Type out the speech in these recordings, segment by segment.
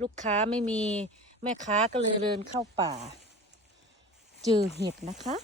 ลูกค้าไม่มีแม่ค้าก็เลยเดินเข้าป่า เจอเห็ดนะคะ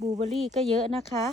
บูเบอรี่ก็เยอะนะคะ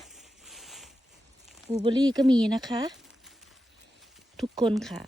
บูเบอร์รี่ก็มีนะคะ ทุกคนขา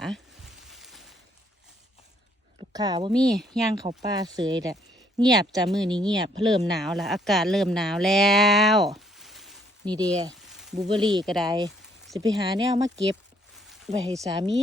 ลูกค้าว่ามีย่างเขาป่าเสยแหละเงียบจ้ะมือนี้เงียบ เริ่มหนาวแล้ว อากาศเริ่มหนาวแล้ว นี่เดีย บูเบอรี่ก็ได้สิไปหาแนวมาเก็บไว้ให้สามี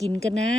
กินกันนะ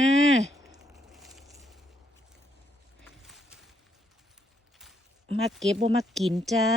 มาเก็บบ่มากินจ้า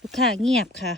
ลูกค้าเงียบค่ะ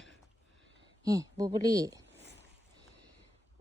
นี่บูเบอรี่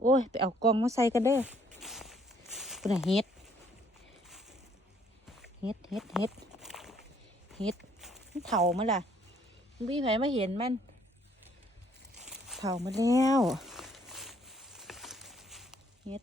โอ้ย ไปเอากองมาใส่กันเด้อปุ่นนะเฮ็ด เฮ็ดเฮ็ดเฮ็ดเฮ็ดเถามาล่ะพี่ไผมาเห็นมัน เถามาแล้วเฮ็ด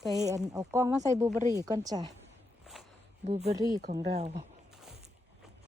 ไปอันเอากล้องมาใส่บูเบอรี่ก่อนจ้ะบูเบอรี่ของเรา